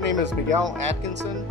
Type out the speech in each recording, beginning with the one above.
My name is Miguel Atkinson.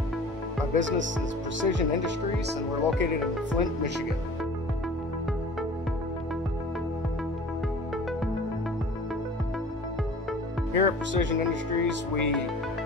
My business is Precision Industries, and we're located in Flint, Michigan. Here at Precision Industries, we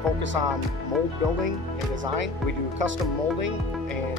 focus on mold building and design. We do custom molding and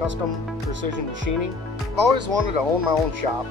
custom precision machining. I've always wanted to own my own shop,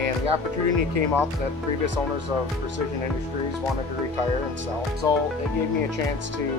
and the opportunity came up that previous owners of Precision Industries wanted to retire and sell. So it gave me a chance to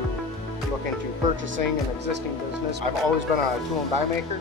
look into purchasing an existing business. I've always been a tool and die maker,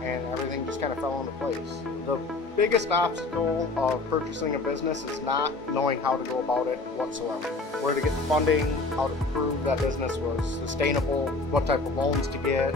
and everything just kind of fell into place. The biggest obstacle of purchasing a business is not knowing how to go about it whatsoever. Where to get the funding, how to prove that business was sustainable, what type of loans to get,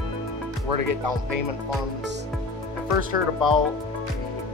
where to get down payment funds. I first heard about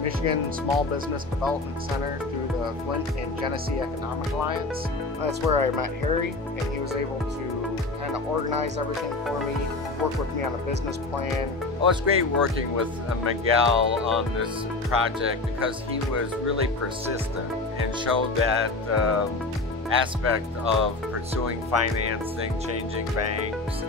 Michigan Small Business Development Center through the Flint and Genesee Economic Alliance. That's where I met Harry, and he was able to kind of organize everything for me, work with me on a business plan. Oh, it's great working with uh, Miguel on this project because he was really persistent and showed that um, aspect of pursuing financing, changing banks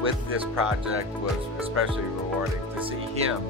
with this project was especially rewarding to see him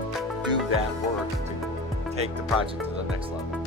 do that work take the project to the next level.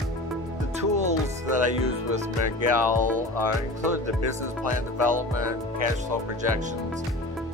The tools that I use with Miguel uh, include the business plan development, cash flow projections,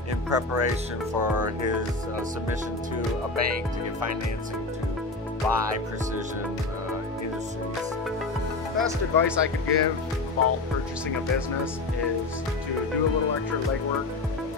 in preparation for his uh, submission to a bank to get financing to buy Precision uh, Industries. The best advice I could give about purchasing a business is to do a little extra legwork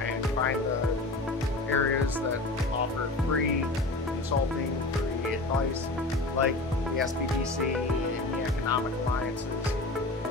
and find the areas that offer free consulting, free advice, like the SBDC and the economic alliances.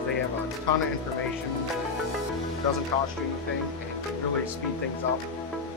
They have a ton of information. It doesn't cost you anything and really speed things up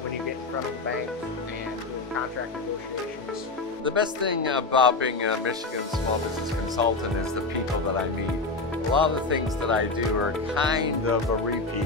when you get in front of banks and contract negotiations. The best thing about being a Michigan small business consultant is the people that I meet. A lot of the things that I do are kind of a repeat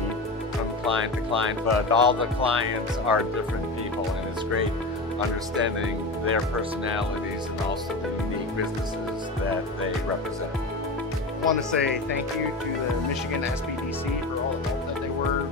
from client to client, but all the clients are different people, and it's great understanding their personalities and also the unique businesses that they represent. I want to say thank you to the Michigan SBDC for all the help that they were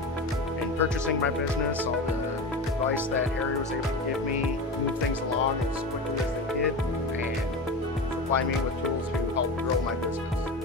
in purchasing my business, all the advice that Harry was able to give me, move things along as quickly as they did, and supply me with tools to help grow my business.